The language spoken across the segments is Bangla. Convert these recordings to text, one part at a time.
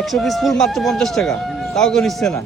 একশো পিস ফুল মাত্র পঞ্চাশ টাকা। তাও কেউ নিচ্ছে না।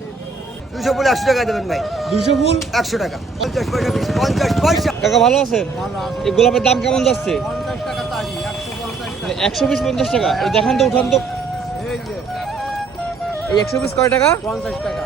দুশো বলে একশো টাকা দেবেন ভাই। দুশো ফুল? একশো টাকা। পঞ্চাশ পয়সা পিস পঞ্চাশ পয়সা। কাকা ভালো আছেন এই গোলাপের দাম কেমন যাচ্ছে? একশো পিস পঞ্চাশ টাকা। এই দেখান তো উঠান তো। এই একশো পিস কয় টাকা? পঞ্চাশ টাকা।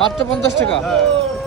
মাত্র পঞ্চাশ টাকা?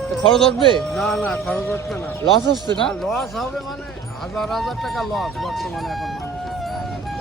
তো খরচ উঠবে? না না খরচ হচ্ছে না। লস হচ্ছে না? লস হবে মানে হাজার হাজার টাকা লস বর্তমানে এখন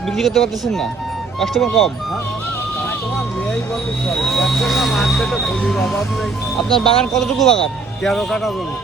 বিক্রি করতে পারতেছেন না? কাস্টমার কম? হ্যাঁ। আপনার বাগান কতটুকু বাগান? তেরো কাটা জমি।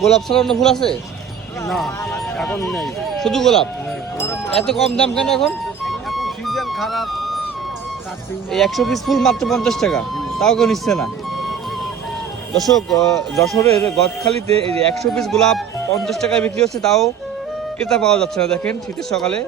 গোলাপ ছাড়া অন্য ফুল আছে? না এখন নেই। শুধু গোলাপ? এত কম দাম কেন এখন? সিজন খারাপ। এই একশো পিস ফুল মাত্র পঞ্চাশ টাকা। তাও কেউ নিচ্ছে না। দর্শক যশোরের গদখালিতে এই যে একশো পিস গোলাপ পঞ্চাশ টাকায় বিক্রি হচ্ছে তাও ক্রেতা পাওয়া যাচ্ছে না দেখেন শীতের সকালে।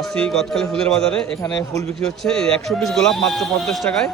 আসি গদখালি ফুলের বাজারে। এখানে ফুল বিক্রি হচ্ছে। এই একশো পিস গোলাপ মাত্র পঞ্চাশ টাকায়।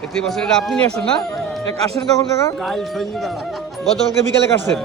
দেখতেই পাচ্ছেন এটা আপনি নিয়ে আসছেন না? কাটছেন কখন কাকা? গতকালকে বিকালে কাটছেন?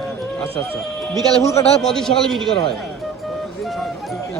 আচ্ছা আচ্ছা। বিকালে ফুল কাটা হয় প্রতিদিন সকালে বিক্রি করা হয়?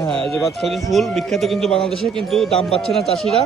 হ্যাঁ যে গদখালির ফুল বিখ্যাত কিন্তু বাংলাদেশে কিন্তু দাম পাচ্ছে না চাষিরা।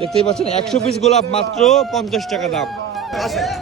দেখতেই পাচ্ছেন একশো পিস গোলাপ মাত্র পঞ্চাশ টাকা দাম।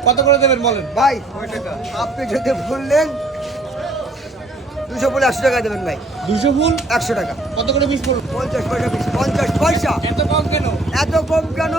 কত করে দেবেন বলেন? ভাই আপনি যদি ফুল নেন দুশো বলে একশো টাকা দেবেন ভাই। দুশো ফুল? একশো টাকা। কত করে পিস পড়বে পঞ্চাশ পয়সা পিস পঞ্চাশ পয়সা। এত কম কেন? এত কম কেন?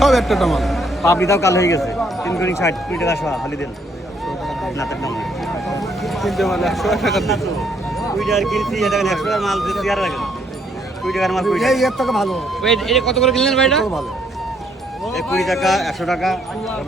সব একটা টামাল পাপড়ি দাও কাল হয়ে গেছে। তিন কোটি ষাট কুড়ি টাকা সহ খালি দেন। নাতের দাম। একশো টাকা কুড়ি টাকার কিনছি এটা একশো টাকার মাল দিতে আর লাগে কুড়ি টাকার। মাল কুড়ি টাকা ভালো। ওয়েট এটা কত করে কিনলেন ভাইটা? ভালো। কুড়ি টাকা একশো টাকা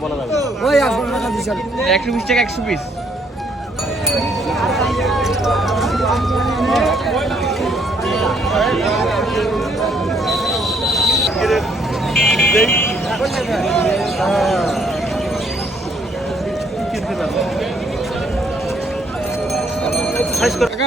বলা যাবে একশো টাকা একশো বিশ টাকা একশো পিস।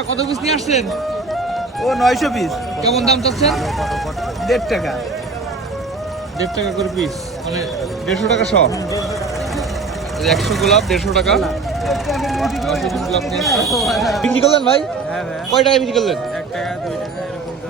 কত পিস নিয়ে আসছেন? ও নয়শো পিস। কেমন দাম চাচ্ছেন? দেড় টাকা। দেড় টাকা করে পিস মানে দেড়শো টাকা সব একশো গোলাপ দেড়শো টাকা। বিক্রি করলেন ভাই? হ্যাঁ হ্যাঁ। কয় টাকায় বিক্রি করলেন? টাকা টাকা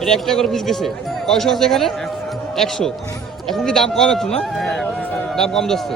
এটা এক টাকা করে পিস গেছে। কয়শো আছে এখানে? একশো। এখন কি দাম কম একটু না? হ্যাঁ দাম কম যাচ্ছে।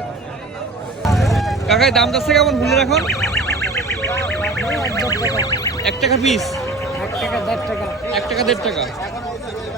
কাকাই দাম যাচ্ছে কেমন ভুলের এখন? এক টাকা পিস এক টাকা দেড় টাকা। এক টাকা দেড় টাকা।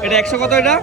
এটা একশো কত এটা?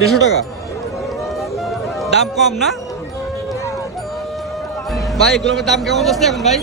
দেড়শো টাকা? দাম কম না? ভাই এগুলোর দাম কেমন যাচ্ছে এখন ভাই?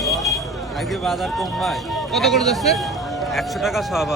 আগে বাজার কম ভাই। কত করে যাচ্ছে? একশো টাকা সব